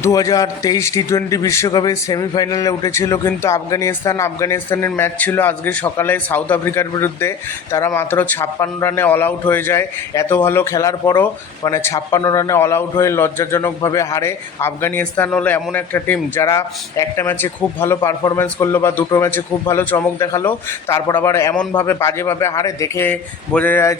দু হাজার তেইশ টি টোয়েন্টি বিশ্বকাপের সেমিফাইনালে উঠেছিল কিন্তু আফগানিস্তান। আফগানিস্তানের ম্যাচ ছিল আজকে সকালে সাউথ আফ্রিকার বিরুদ্ধে। তারা মাত্র ছাপ্পান্ন রানে অল আউট হয়ে যায়। এত ভালো খেলার পরও মানে ছাপ্পান্ন রানে অল আউট হয়ে লজ্জাজনকভাবে হারে। আফগানিস্তান হলো এমন একটা টিম যারা একটা ম্যাচে খুব ভালো পারফরমেন্স করল বা দুটো ম্যাচে খুব ভালো চমক দেখাল। তারপর আবার এমনভাবে, বাজেভাবে হারে দেখে বোঝা যায়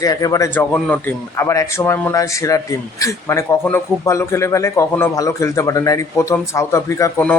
যে একেবারে জঘন্য টিম আবার একসময় মনে হয় সেরা টিম মানে কখনো খুব ভালো খেলে ফেলে, কখনো ভালো খেলতে পারে না প্রথম সাউথ আফ্রিকা কোনো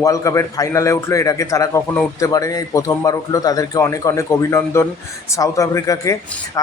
ওয়ার্ল্ড কাপের ফাইনালে উঠল এর আগে তারা কখনো উঠতে পারেনি। এই প্রথমবার উঠল তাদেরকে অনেক অনেক অভিনন্দন সাউথ আফ্রিকাকে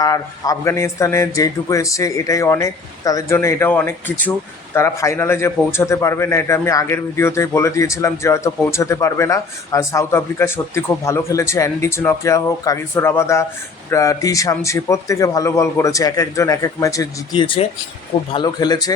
আর আফগানিস্তানের যেইটুকু এসছে এটাই অনেক। তাদের জন্য এটাও অনেক কিছু। তারা ফাইনালে যে পৌঁছাতে পারবে না এটা আমি আগের ভিডিওতেই বলে দিয়েছিলাম যে হয়তো পৌঁছাতে পারবে না। আর সাউথ আফ্রিকা সত্যি খুব ভালো খেলেছে অ্যান্ডিচ নকিয়া হোক কাগিসো রাবাদা আহ, টি শামসি প্রত্যেকে ভালো বল করেছে। এক একজন এক এক ম্যাচে জিতিয়েছে খুব ভালো খেলেছে।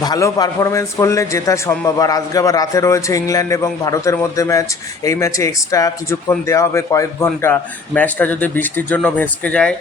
ভালো পারফরমেন্স করলে জেতা সম্ভব। আর আজকে আবার রাতে রয়েছে ইংল্যান্ড এবং ভারতের মধ্যে ম্যাচ এই ম্যাচে এক্সট্রা কিছুক্ষণ দেওয়া হবে কয়েক ঘণ্টা। ম্যাচটা যদি বৃষ্টির জন্য ভেস্কে যায়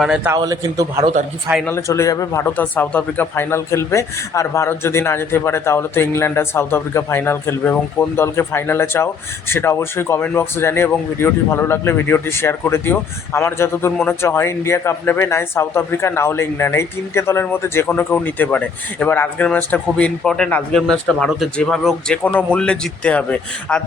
মানে তাহলে কিন্তু ভারত আর কি ফাইনালে চলে যাবে। ভারত আর সাউথ আফ্রিকা ফাইনাল খেলবে। আর ভারত যদি না যেতে পারে, তাহলে তো ইংল্যান্ড আর সাউথ আফ্রিকা ফাইনাল খেলবে। এবং কোন দলকে ফাইনালে চাও, সেটা অবশ্যই কমেন্ট বক্সে জানিয়ে এবং ভিডিওটি ভালো লাগলে ভিডিওটি শেয়ার করে দিও। আমার যতদূর মনে হচ্ছে, হয় ইন্ডিয়া কাপ নেবে, নাই সাউথ আফ্রিকা না হলে ইংল্যান্ড। এই তিনটে দলের মধ্যে যে কোনো কেউ নিতে পারে। এবার আজকের ম্যাচটা খুবই ইম্পর্টেন্ট আজকের ম্যাচটা ভারতের যেভাবে হোক, যে কোনো মূল্যে জিততে হবে। আর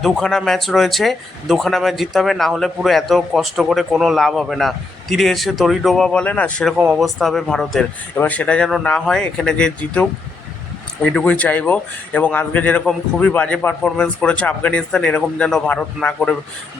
দুখানা ম্যাচ রয়েছে, দুখানা ম্যাচ জিততে হবে, না হলে পুরো এত কষ্ট করে কোনো লাভ হবে না। তীরে এসে তরি ডোবা বলে না, সেরকম অবস্থা হবে ভারতের। এবার সেটা যেন না হয়, এখানে যে জিতুক এইটুকুই চাইব। এবং আজকে যেরকম খুবই বাজে পারফরমেন্স করেছে আফগানিস্তান, এরকম যেন ভারত না করে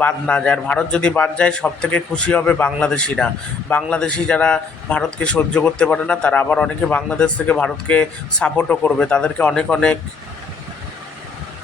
বাদ না যায়। আর ভারত যদি বাদ যায় সব থেকে খুশি হবে বাংলাদেশিরা। বাংলাদেশি যারা ভারতকে সহ্য করতে পারে না, তারা আবার অনেকে বাংলাদেশ থেকে ভারতকে সাপোর্টও করবে। তাদেরকে অনেক অনেক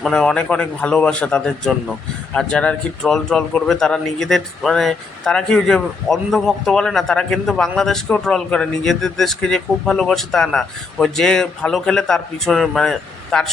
মানে অনেক অনেক ভালোবাসা তাদের জন্য। আর যারা আর কি ট্রল ট্রল করবে, তারা নিজেদের মানে তারা কি যে অন্ধভক্ত বলে না, তারা কিন্তু বাংলাদেশকেও ট্রল করে। নিজেদের দেশকে যে খুব ভালোবাসে তা না। ওই যে ভালো খেলে তার পিছনে মানে তার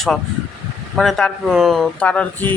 মানে তার তার আর কি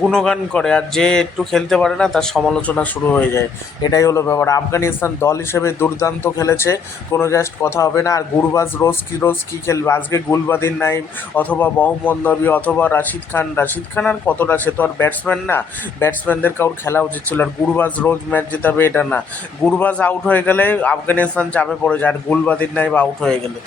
গুণগান করে আর যে একটু খেলতে পারে না, তার সমালোচনা শুরু হয়ে যায়। এটাই হলো ব্যাপার। আফগানিস্তান দল হিসেবে দুর্দান্ত খেলেছে। কোনো জাস্ট কথা হবে না। আর গুরবাজ রোজ কি, রোজ কী খেলবে? আজকে গুলবাদিন নাইম অথবা মোহাম্মদ নবী অথবা রাশিদ খান। রাশিদ খান আর কতটা? সে তো আর ব্যাটসম্যান না। ব্যাটসম্যানদের কাউর খেলা উচিত ছিল আর গুরবাজ রোজ ম্যাচ জেতাবে, এটা না। গুরবাজ আউট হয়ে গেলে আফগানিস্তান চাপে পড়ে যায়। আর গুলবাদিন নাইব আউট হয়ে গেলে।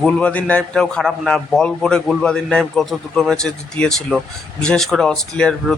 গুলবাদিন নাইবটাও খারাপ না। বল করে গুলবাদিন নাইব গত দুটো ম্যাচে জিতিয়েছিল। বিশেষ করে অস্ট্রেলিয়ার বিরুদ্ধে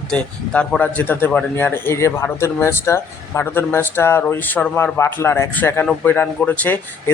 তারপর আর জেতাতে পারেনি। আর এই যে ভারতের ম্যাচটা ভারতের ম্যাচটা রোহিত শর্মার বাটলার একশো একানব্বই রান করেছে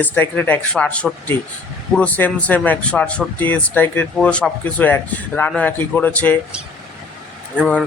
স্ট্রাইক রেট একশো আটষট্টি। পুরো সেম সেম একশো আটষট্টি স্ট্রাইক রেট পুরো সব কিছু এক, রানও একই করেছে। এবার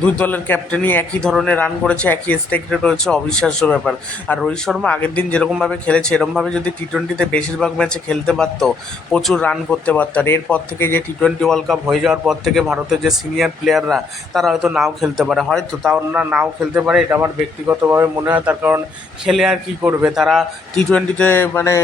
দুই দলের ক্যাপ্টেনই একই ধরনের রান করেছে, একই স্ট্রাইক রেট রয়েছে, অবিশ্বাস্য ব্যাপার। আর রোহিত শর্মা আগের দিন যেরকমভাবে খেলেছে, এরকমভাবে যদি টি টোয়েন্টিতে বেশিরভাগ ম্যাচে খেলতে পারতো, প্রচুর রান করতে পারতো। আর এরপর থেকে যে টি টোয়েন্টি ওয়ার্ল্ড কাপ হয়ে যাওয়ার পর থেকে ভারতের যে সিনিয়র প্লেয়াররা তারা হয়তো নাও খেলতে পারে। হয়তো তাও না নাও খেলতে পারে, এটা আমার ব্যক্তিগতভাবে মনে হয়। তার কারণ খেলে আর কী করবে? তারা টি টোয়েন্টিতে মানে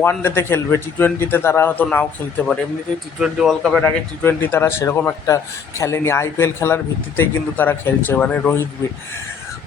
ওয়ান ডেতে খেলবে টি টোয়েন্টিতে তারা হয়তো নাও খেলতে পারে। এমনিতে টি টোয়েন্টি ওয়ার্ল্ড কাপের আগে টি টোয়েন্টি তারা সেরকম একটা খেলেনি। আইপিএল খেলার ভিত্তিতে কিন্তু তারা খেলছে মানে রোহিত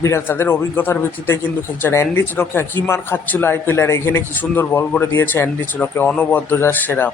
বিরাট তাদের অভিজ্ঞতার ভিত্তিতে কিন্তু খেলছে। আর অ্যান্ডি চিনকে কী মার খাচ্ছিল আইপিএল আর এখানে কী সুন্দর বল করে দিয়েছে অ্যান্ডি চিরকে অনবদ্য যার সেরা।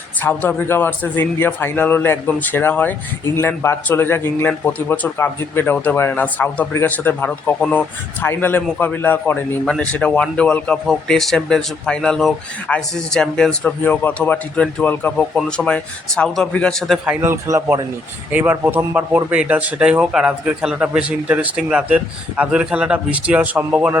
South Africa versus India final হলে একদম সেরা হয়। ইংল্যান্ড বাদ চলে যাক, ইংল্যান্ড প্রতি বছর কাপ জিতবে, এটা হতে পারে না। সাউথ আফ্রিকার সাথে ভারত কখনো ফাইনালে মোকাবিলা করেনি। মানে সেটা ওয়ান ডে ওয়ার্ল্ড কাপ হোক টেস্ট চ্যাম্পিয়নশিপ ফাইনাল হোক আইসিসি চ্যাম্পিয়ন্স ট্রফি হোক অথবা টি টোয়েন্টি ওয়ার্ল্ড কাপ হোক, কোনো সময় সাউথ আফ্রিকার সাথে ফাইনাল খেলা পড়েনি। এইবার প্রথমবার পড়বে, এটা সেটাই হোক। আর আজকের খেলাটা বেশ ইন্টারেস্টিং রাতের। আজকের খেলাটা বৃষ্টি হওয়ার সম্ভাবনা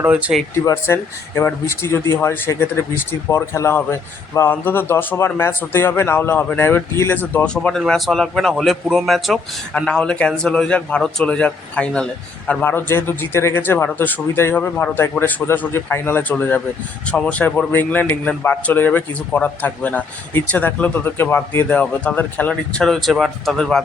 রয়েছে এইট্টি পার্সেন্ট এবার বৃষ্টি যদি হয়, সেক্ষেত্রে বৃষ্টির পর খেলা হবে। বা অন্তত দশ ওভার ম্যাচ হতেই হবে না হলে হবে না। এবার ডিএলএসে দশ ওভারের ম্যাচ হওয়া লাগবে না, হলে পুরো ম্যাচ হোক, আর না হলে ক্যান্সেল হয়ে যাক, ভারত চলে যাক ফাইনালে আর ভারত যেহেতু জিতে রেখেছে, ভারতের সুবিধাই হবে, ভারত একবারে সোজাসুজি ফাইনালে চলে যাবে। সমস্যায় পড়বে ইংল্যান্ড ইংল্যান্ড বাদ চলে যাবে, কিছু করার থাকবে না। ইচ্ছে থাকলেও তাদেরকে বাদ দিয়ে দেওয়া হবে। তাদের খেলার ইচ্ছা রয়েছে বাট তাদের বাদ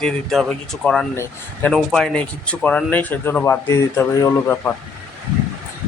দিয়ে দিতে হবে, কিছু করার নেই। কেন উপায় নেই, কিচ্ছু করার নেই, সেজন্য বাদ দিয়ে দিতে হবে, এই হলো ব্যাপার।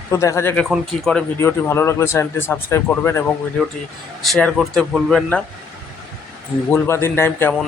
তো দেখা যাক এখন কী করে। ভিডিওটি ভালো লাগলে চ্যানেলটি সাবস্ক্রাইব করবেন এবং ভিডিওটি শেয়ার করতে ভুলবেন না। গুলবাদিন টাইম কেমন?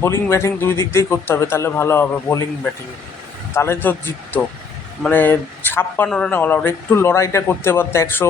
বোলিং ব্যাটিং দুই দিক দিয়েই করতে হবে, তাহলে ভালো হবে বোলিং ব্যাটিং তাহলে তো জিততো। মানে ছাপ্পান্ন রানে অল আউট একটু লড়াইটা করতে পারতো একশো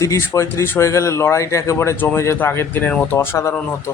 তিরিশ, পঁয়ত্রিশ হয়ে গেলে লড়াইটা একেবারে জমে যেত আগের দিনের মতো, অসাধারণ হতো।